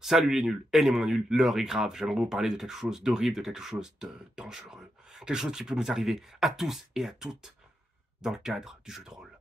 Salut les nuls et les moins nuls, l'heure est grave. J'aimerais vous parler de quelque chose d'horrible, de quelque chose de dangereux. Quelque chose qui peut nous arriver à tous et à toutes dans le cadre du jeu de rôle.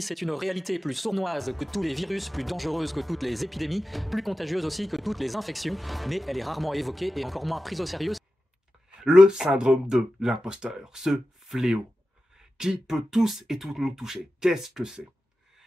C'est une réalité plus sournoise que tous les virus, plus dangereuse que toutes les épidémies, plus contagieuse aussi que toutes les infections, mais elle est rarement évoquée et encore moins prise au sérieux. Le syndrome de l'imposteur, ce fléau qui peut tous et toutes nous toucher. Qu'est-ce que c'est?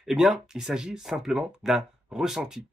Eh bien, il s'agit simplement d'un ressenti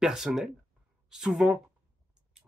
personnel souvent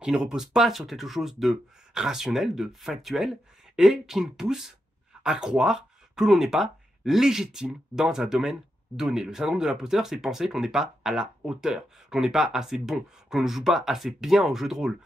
qui ne repose pas sur quelque chose de rationnel, de factuel, et qui nous pousse à croire que l'on n'est pas légitime dans un domaine donné. Le syndrome de l'imposteur, c'est penser qu'on n'est pas à la hauteur, qu'on n'est pas assez bon, qu'on ne joue pas assez bien au jeu de rôle,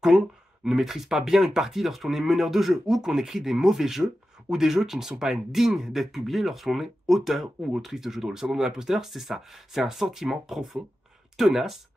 qu'on ne maîtrise pas bien une partie lorsqu'on est meneur de jeu, ou qu'on écrit des mauvais jeux, ou des jeux qui ne sont pas dignes d'être publiés lorsqu'on est auteur ou autrice de jeu de rôle. Le syndrome de l'imposteur, c'est ça. C'est un sentiment profond, tenace,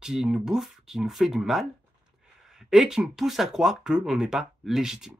qui nous bouffe, qui nous fait du mal, et qui nous pousse à croire que l'on n'est pas légitime.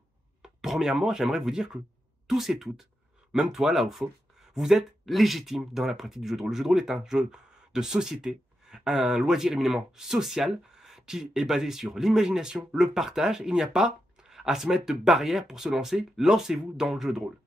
Premièrement, j'aimerais vous dire que tous et toutes, même toi là au fond, vous êtes légitime dans la pratique du jeu de rôle. Le jeu de rôle est un jeu de société, un loisir éminemment social qui est basé sur l'imagination, le partage. Il n'y a pas à se mettre de barrière pour se lancer. Lancez-vous dans le jeu de rôle.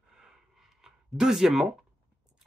Deuxièmement,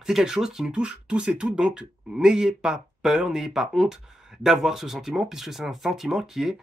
c'est quelque chose qui nous touche tous et toutes, donc n'ayez pas peur, n'ayez pas honte d'avoir ce sentiment, puisque c'est un sentiment qui est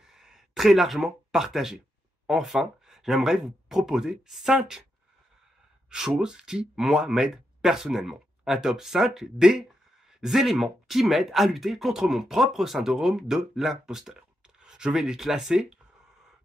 très largement partagé. Enfin, j'aimerais vous proposer 5 choses qui, moi, m'aident personnellement. Un top 5 des éléments qui m'aident à lutter contre mon propre syndrome de l'imposteur. Je vais les classer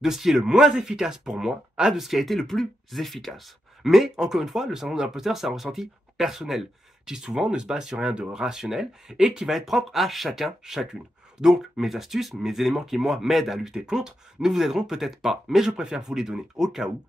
de ce qui est le moins efficace pour moi à de ce qui a été le plus efficace. Mais, encore une fois, le syndrome de l'imposteur, c'est un ressenti personnel, qui souvent ne se base sur rien de rationnel et qui va être propre à chacun, chacune. Donc, mes astuces, mes éléments qui, moi, m'aident à lutter contre, ne vous aideront peut-être pas, mais je préfère vous les donner au cas où,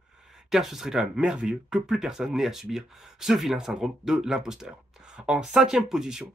car ce serait quand même merveilleux que plus personne n'ait à subir ce vilain syndrome de l'imposteur. En cinquième position,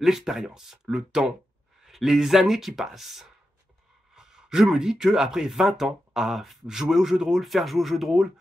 l'expérience, le temps, les années qui passent. Je me dis que après 20 ans à jouer au jeu de rôle, faire jouer au jeu de rôle,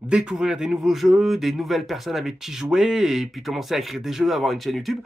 découvrir des nouveaux jeux, des nouvelles personnes avec qui jouer, et puis commencer à écrire des jeux, avoir une chaîne YouTube,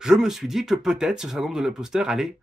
je me suis dit que peut-être ce syndrome de l'imposteur allait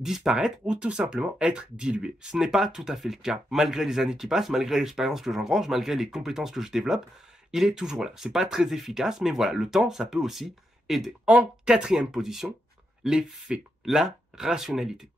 disparaître ou tout simplement être dilué. Ce n'est pas tout à fait le cas. Malgré les années qui passent, malgré l'expérience que j'engrange, malgré les compétences que je développe, il est toujours là. C'est pas très efficace, mais voilà, le temps, ça peut aussi aider. En quatrième position, les faits, la rationalité.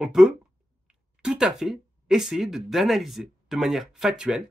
On peut tout à fait essayer d'analyser de manière factuelle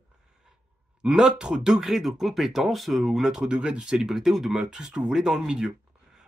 notre degré de compétence euh, ou notre degré de célébrité ou de tout ce que vous voulez dans le milieu.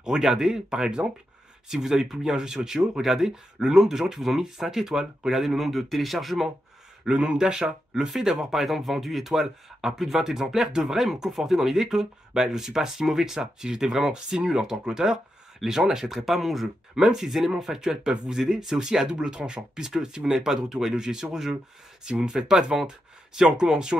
Regardez, par exemple, si vous avez publié un jeu sur Itch.io, regardez le nombre de gens qui vous ont mis 5 étoiles. Regardez le nombre de téléchargements, le nombre d'achats. Le fait d'avoir par exemple vendu étoiles à plus de 20 exemplaires devrait me conforter dans l'idée que bah, je ne suis pas si mauvais que ça. Si j'étais vraiment si nul en tant qu'auteur, les gens n'achèteraient pas mon jeu. Même si les éléments factuels peuvent vous aider, c'est aussi à double tranchant. Puisque si vous n'avez pas de retour élogié sur vos jeux, si vous ne faites pas de vente, si en convention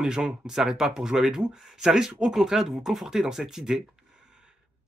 les gens ne s'arrêtent pas pour jouer avec vous, ça risque au contraire de vous conforter dans cette idée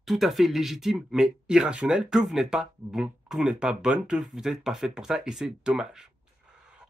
tout à fait légitime mais irrationnel que vous n'êtes pas bon, que vous n'êtes pas bonne, que vous n'êtes pas faite pour ça et c'est dommage.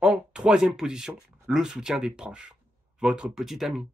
En troisième position, le soutien des proches. Votre petit ami,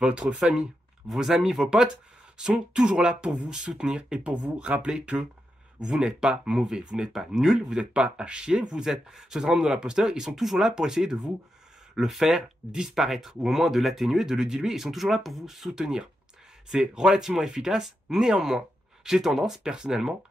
votre famille, vos amis, vos potes sont toujours là pour vous soutenir et pour vous rappeler que vous n'êtes pas mauvais, vous n'êtes pas nul, vous n'êtes pas à chier, vous êtes ce syndrome de l'imposteur, ils sont toujours là pour essayer de vous le faire disparaître ou au moins de l'atténuer, de le diluer, ils sont toujours là pour vous soutenir. C'est relativement efficace. Néanmoins, j'ai tendance, personnellement,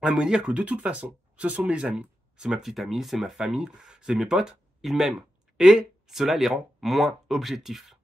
à me dire que de toute façon, ce sont mes amis. C'est ma petite amie, c'est ma famille, c'est mes potes. Ils m'aiment. Et cela les rend moins objectifs.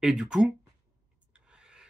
Et du coup,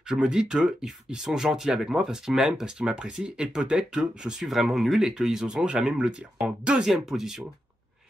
je me dis qu'ils sont gentils avec moi parce qu'ils m'aiment, parce qu'ils m'apprécient, et peut-être que je suis vraiment nul et qu'ils oseront jamais me le dire. En deuxième position,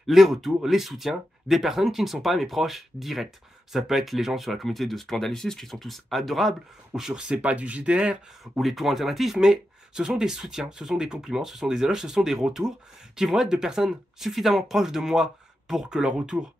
les retours, les soutiens des personnes qui ne sont pas mes proches directs. Ça peut être les gens sur la communauté de Scandalicis qui sont tous adorables, ou sur C'est pas du JDR, ou les cours alternatifs, mais ce sont des soutiens, ce sont des compliments, ce sont des éloges, ce sont des retours qui vont être de personnes suffisamment proches de moi pour que leur retour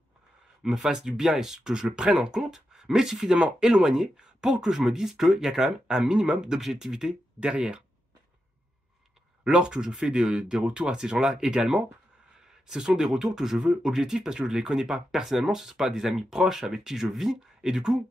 me fasse du bien et que je le prenne en compte, mais suffisamment éloigné pour que je me dise qu'il y a quand même un minimum d'objectivité derrière. Lorsque je fais des retours à ces gens-là également, ce sont des retours que je veux objectifs parce que je ne les connais pas personnellement, ce ne sont pas des amis proches avec qui je vis, et du coup,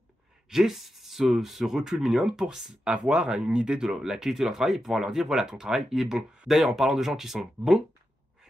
j'ai ce, recul minimum pour avoir une idée de la qualité de leur travail et pouvoir leur dire voilà, ton travail, il est bon. D'ailleurs, en parlant de gens qui sont bons,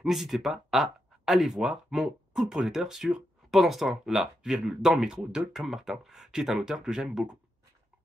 n'hésitez pas à aller voir mon coup de projecteur sur Pendant ce temps-là, virgule, dans le métro de Tom Martin, qui est un auteur que j'aime beaucoup.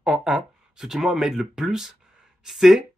En 1, ce qui moi m'aide le plus, c'est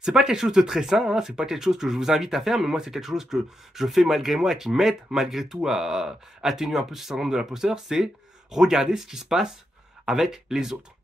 c'est pas quelque chose de très sain, hein, c'est pas quelque chose que je vous invite à faire, mais moi c'est quelque chose que je fais malgré moi et qui m'aide malgré tout à, atténuer un peu ce syndrome de l'imposteur, c'est regarder ce qui se passe avec les autres.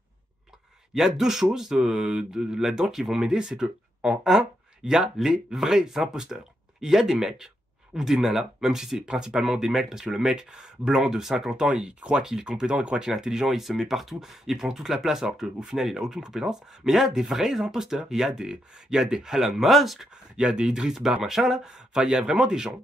Il y a deux choses euh, là-dedans qui vont m'aider, c'est que en un, il y a les vrais imposteurs. Il y a des mecs ou des nanas, même si c'est principalement des mecs, parce que le mec blanc de 50 ans, il croit qu'il est compétent, il croit qu'il est intelligent, il se met partout, il prend toute la place, alors qu'au final, il n'a aucune compétence. Mais il y a des vrais imposteurs. Il y a des, il y a des Elon Musk, il y a des Idris Bar, machin, là. Enfin, il y a vraiment des gens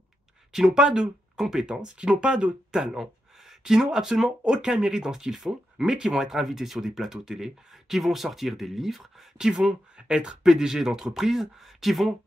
qui n'ont pas de compétences, qui n'ont pas de talent, qui n'ont absolument aucun mérite dans ce qu'ils font, mais qui vont être invités sur des plateaux télé, qui vont sortir des livres, qui vont être PDG d'entreprise, qui vont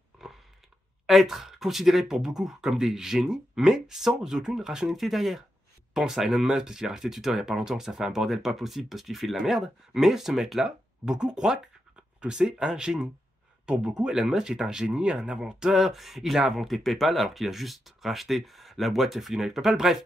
être considérés pour beaucoup comme des génies, mais sans aucune rationalité derrière. Pense à Elon Musk parce qu'il a racheté Twitter il n'y a pas longtemps, ça fait un bordel pas possible parce qu'il fait de la merde, mais ce mec-là, beaucoup croient que c'est un génie. Pour beaucoup, Elon Musk est un génie, un inventeur, il a inventé PayPal alors qu'il a juste racheté la boîte qui a fusionné avec PayPal. Bref,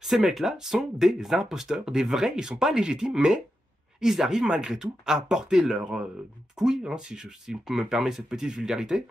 ces mecs-là sont des imposteurs, des vrais, ils sont pas légitimes, mais ils arrivent malgré tout à porter leur euh, couille, hein, si je si me permet cette petite vulgarité,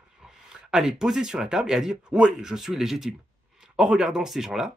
à les poser sur la table et à dire oui, je suis légitime. En regardant ces gens-là,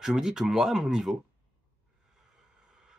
je me dis que moi, à mon niveau,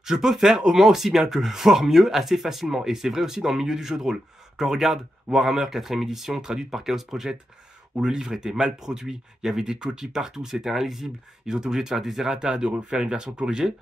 je peux faire au moins aussi bien que, voire mieux, assez facilement. Et c'est vrai aussi dans le milieu du jeu de rôle. Quand on regarde Warhammer 4ème édition, traduite par Chaos Project, où le livre était mal produit, il y avait des coquilles partout, c'était illisible, ils ont été obligés de faire des errata, de refaire une version corrigée,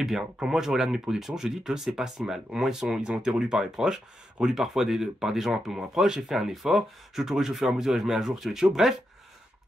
eh bien, quand moi je regarde mes productions, je dis que c'est pas si mal. Au moins, ils, sont, ils ont été relus par mes proches, relus parfois par des gens un peu moins proches. J'ai fait un effort, je corrige au fur et à mesure et je mets un jour sur Itch.io. Bref,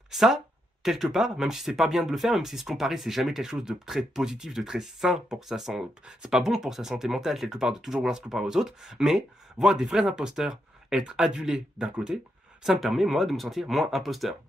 ça, quelque part, même si c'est pas bien de le faire, même si se comparer, c'est jamais quelque chose de très positif, de très sain pour sa. C'est pas bon pour sa santé mentale, quelque part, de toujours vouloir se comparer aux autres. Mais voir des vrais imposteurs être adulés d'un côté, ça me permet, moi, de me sentir moins imposteur.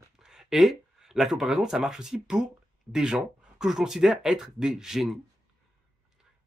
Et la comparaison, ça marche aussi pour des gens que je considère être des génies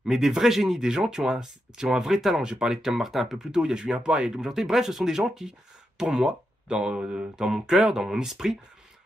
mais des vrais génies, des gens qui ont un, qui ont un vrai talent. J'ai parlé de Cam Martin un peu plus tôt, il y a Julien Poir, il y a Janté. Bref, ce sont des gens qui, pour moi, dans, euh, dans mon cœur, dans mon esprit,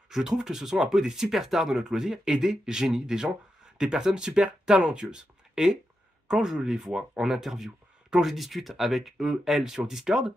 je trouve que ce sont un peu des superstars de notre loisir et des génies, des gens, des personnes super talentueuses. Et quand je les vois en interview, quand je discute avec eux, elles sur Discord,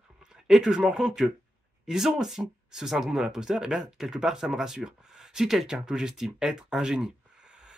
et que je me rends compte que ils ont aussi ce syndrome de l'imposteur, et eh bien quelque part ça me rassure. Si quelqu'un que j'estime être un génie,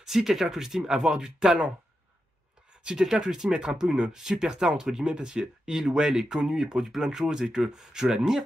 si quelqu'un que j'estime avoir du talent, si quelqu'un que j'estime être un peu une superstar, entre guillemets, parce qu'il ou elle est connu et produit plein de choses et que je l'admire,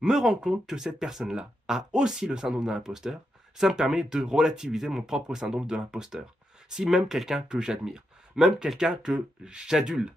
me rend compte que cette personne-là a aussi le syndrome de l'imposteur, ça me permet de relativiser mon propre syndrome de l'imposteur. Si même quelqu'un que j'admire, même quelqu'un que j'adule,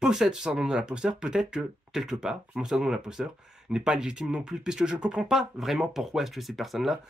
possède ce syndrome de l'imposteur, peut-être que, quelque part, mon syndrome de l'imposteur n'est pas légitime non plus, puisque je ne comprends pas vraiment pourquoi est-ce ces personnes-là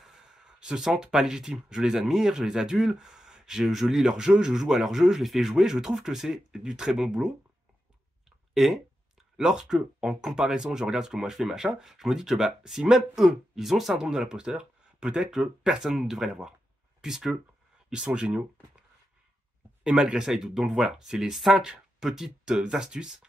se sentent pas légitimes. Je les admire, je les adule, je, lis leurs jeux, je joue à leurs jeux, je les fais jouer, je trouve que c'est du très bon boulot. Et lorsque, en comparaison, je regarde ce que moi je fais, machin, je me dis que bah, si même eux, ils ont le syndrome de l'imposteur, peut-être que personne ne devrait l'avoir. Puisque ils sont géniaux. Et malgré ça, ils doutent. Donc voilà, c'est les cinq petites astuces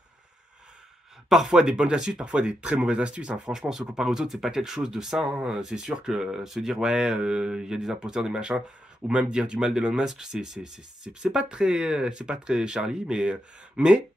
parfois des bonnes astuces, parfois des très mauvaises astuces. Hein. Franchement, se comparer aux autres, c'est pas quelque chose de sain. Hein. C'est sûr que se dire ouais, euh, il y a des imposteurs, des machins, ou même dire du mal d'Elon Musk, c'est pas très, c'est pas très Charlie, mais mais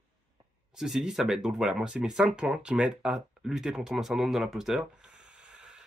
ceci dit, ça m'aide. Donc voilà, moi c'est mes 5 points qui m'aident à lutter contre mon syndrome de l'imposteur.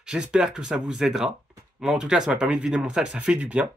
J'espère que ça vous aidera. Moi, en tout cas, ça m'a permis de vider mon salle, ça fait du bien.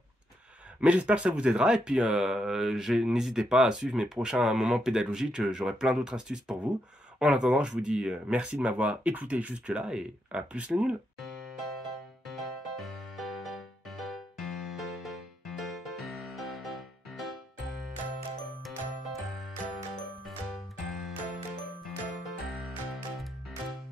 Mais j'espère que ça vous aidera. Et puis, euh, n'hésitez pas à suivre mes prochains moments pédagogiques. J'aurai plein d'autres astuces pour vous. En attendant, je vous dis euh, merci de m'avoir écouté jusque-là et à plus les nuls.